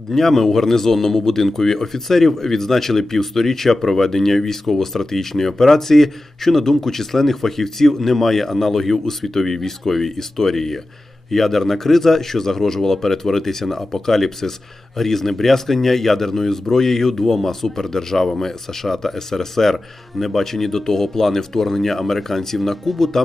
Днями у гарнизонному будинкові офіцерів відзначили півсторіччя проведення військово-стратегічної операції, що на думку численних фахівців не має аналогів у світовій військовій історії. Ядерна криза, що загрожувала перетворитися на апокаліпсис, грізне брязкання ядерною зброєю двома супердержавами США та СРСР, небачені до того плани вторгнення американців на Кубу та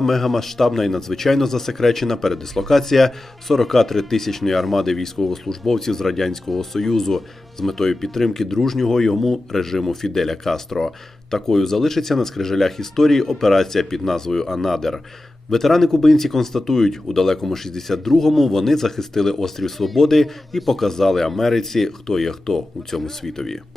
мегамасштабна і надзвичайно засекречена передислокація 43-тисячної армади військовослужбовців з радянського союзу з метою підтримки дружнього йому режиму Фіделя Кастро. Такою залишиться на скрижалях історії операція під назвою Анадер. Ветерани кубинці констатують, у далекому 62-му вони захистили острів Свободи і показали Америці, хто є хто у цьому світові.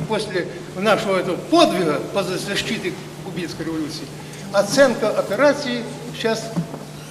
После нашего этого подвига по защите кубинской революции оценка операции сейчас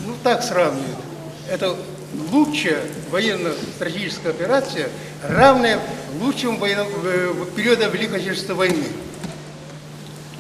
ну, так сравнивает. Это лучшая военно-стратегическая операция, равная лучшему военно- в- в периода Великой Отечественной войны.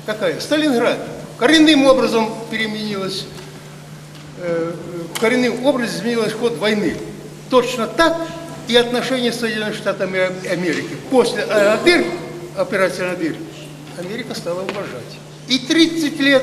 Какая? Сталинград коренным образом переменилась, э, коренным образом изменилась ход войны. Точно так и отношения с Соединенными Штатами Америки. После Анадырь, операции Анадырь, Америка стала уважать. И 30 лет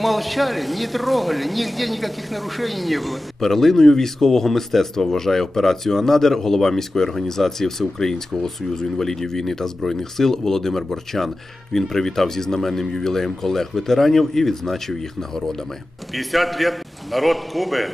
молчали, не трогали, нигде никаких нарушений не было. Перлиною військового мистецтва вважає операцію Анадер голова міської організації Всеукраїнського союзу інвалідів війни та збройних сил Володимир Борчан. Він привітав зі знаменним ювілеєм колег-ветеранів і відзначив їх нагородами. 50 лет народ Кубы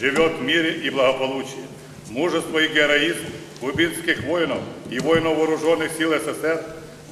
живет в мире и благополучии. Мужество и героизм кубинских воинов и воинов вооруженных сил СССР,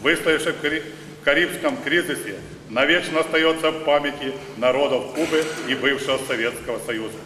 выстоявших в Кари- в Карибском кризисе, навечно остается в памяти народов Кубы и бывшего Советского Союза.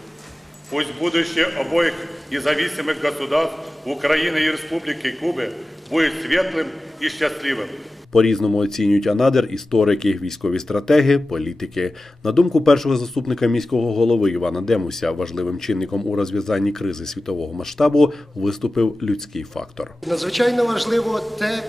Пусть будущее обоих независимых государств, Украины и Республики Кубы, будет светлым и счастливым. По-різному оцінюють Анадер історики, військові стратеги, політики. На думку першого заступника міського голови Івана Демуся, важливим чинником у розв'язанні кризи світового масштабу виступив людський фактор. Надзвичайно важливо те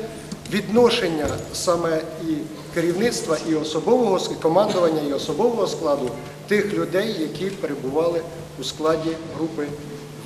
відношення саме і керівництва, і особового ск- командування, і особового складу тих людей, які перебували у складі групи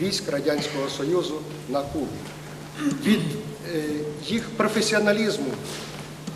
військ Радянського Союзу на Кубі. Від е, їх професіоналізму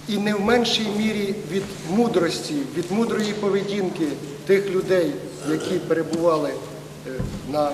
і не в меншій мірі від мудрості, від мудрої поведінки тих людей, які перебували е, на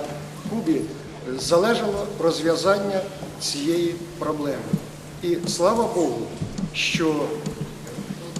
Кубі, залежало розв'язання цієї проблеми. І слава Богу, що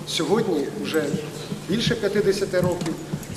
сьогодні вже більше 50 років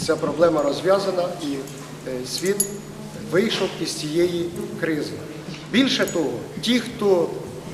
ця проблема розв'язана і е, світ вийшов із цієї кризи. Більше того, ті, хто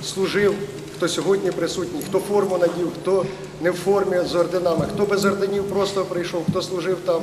служив, хто сьогодні присутній, хто форму надів, хто не в формі з орденами, хто без орденів просто прийшов, хто служив там,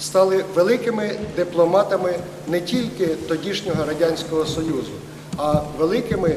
стали великими дипломатами не тільки тодішнього Радянського Союзу, а великими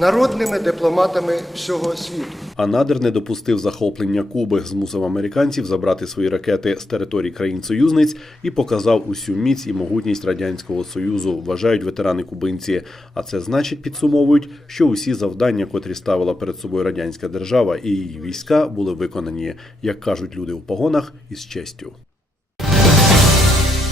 народними дипломатами всього світу. Анадер не допустив захоплення Куби, змусив американців забрати свої ракети з територій країн-союзниць і показав усю міць і могутність радянського союзу. Вважають ветерани кубинці. А це значить, підсумовують, що усі завдання, котрі ставила перед собою радянська держава і її війська, були виконані, як кажуть люди у погонах, із честю.